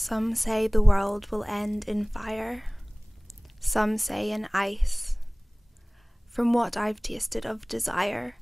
Some say the world will end in fire, some say in ice. From what I've tasted of desire,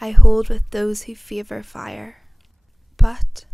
I hold with those who favour fire. But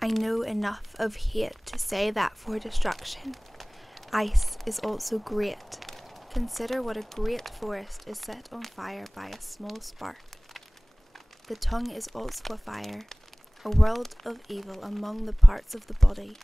I know enough of hate to say that for destruction, ice is also great. Consider what a great forest is set on fire by a small spark. The tongue is also a fire, a world of evil among the parts of the body.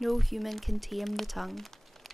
No human can tame the tongue.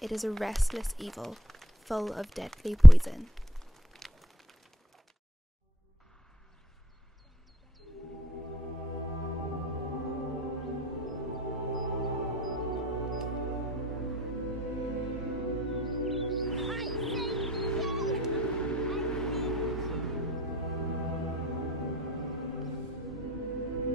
It is a restless evil, full of deadly poison.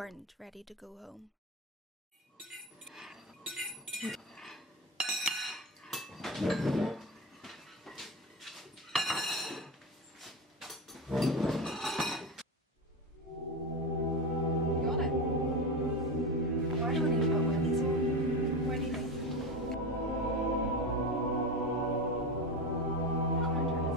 Weren't ready to go home.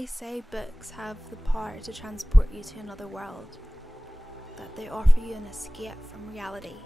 They say books have the power to transport you to another world, that they offer you an escape from reality.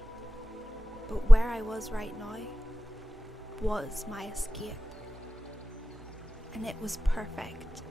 But where I was right now was my escape. And it was perfect.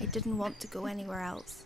I didn't want to go anywhere else.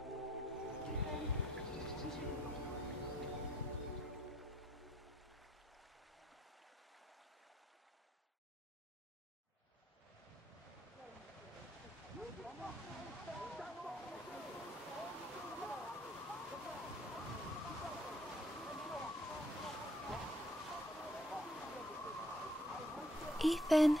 Ethan,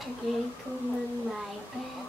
Today come on my bed.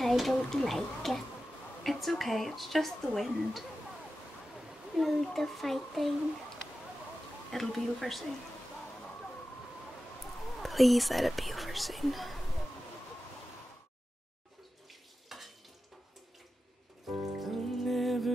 I don't like it. it's okay, it's just the wind. No, the fighting. It'll be over soon. Please let it be over soon.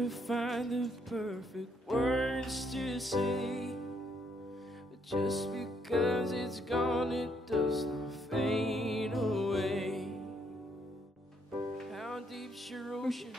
Find the perfect words to say. But just because it's gone, it does not fade away. How deep's your ocean?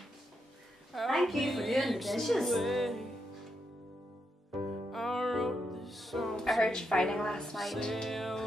How Thank you for doing the dishes. way? I wrote this song I heard you fighting last night. sail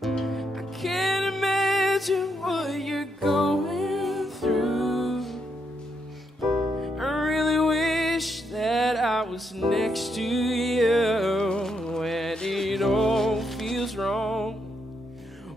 away.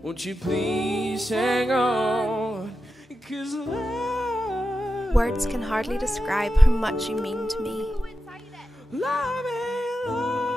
Won't you please hang on? Cause love, Words can hardly describe how much you mean to me. love love.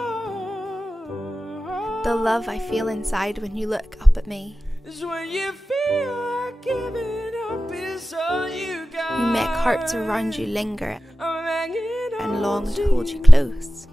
The love I feel inside when you look up at me. is when you feel like giving up is all you got. You make hearts around you linger and long to hold you close.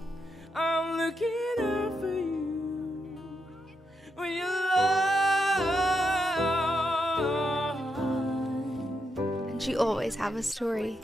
Always have a story.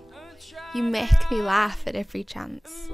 You make me laugh at every chance.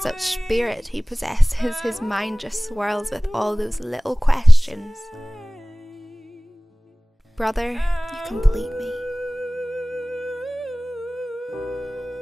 Such spirit he possesses, his mind just swirls with all those little questions. Brother, you complete me.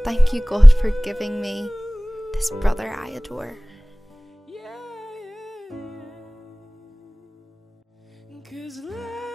Thank you, God, for giving me this brother I adore. Cause love,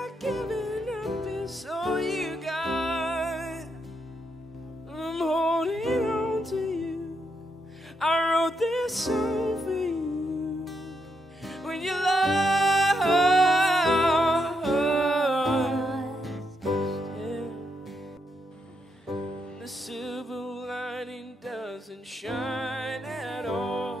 The silver lining doesn't shine at all.